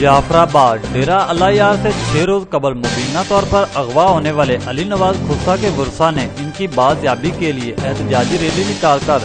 جعفر آباد ڈیرا اللہ یار سے چھ روز قبل مبینہ طور پر اغوا ہونے والے علی نواز خصہ کے ورثہ نے ان کی بازیابی کے لیے احتجاجی ریلی نکال کر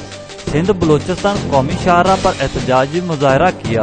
سندھ، بلوچستان قومی شاہراہ پر احتجاجی مظاہرہ کیا۔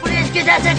پولیس کی جیسے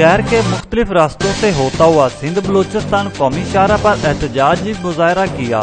شہر کے مختلف راستوں سے ہوتا ہوا سندھ بلوچستان قومی شہرہ پر احتجاجی مظاہرہ کیا۔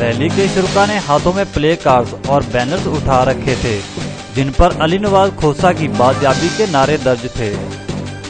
ریلی کے شرکا نے ہاتھوں میں پلے کارز اور بینرز اٹھا رکھے تھے، جن پر علی نواز کھوسا کی بازیابی کے نعرے درج تھے۔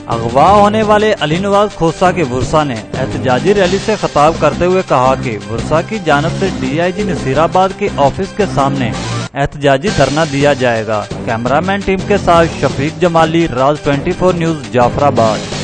اغوا ہونے والے علی نواز خوصہ کے ورسا نے احتجاجی ریلی سے خطاب کرتے ہوئے کہا کہ ورسا کی جانب سے ڈی آئی جی نصیر آباد کے آفس کے سامنے احتجاجی دھرنا دیا جائے گا۔ کیمرہ مین ٹیم کے ساتھ شفیق جمالی، راز 24 نیوز جعفر آباد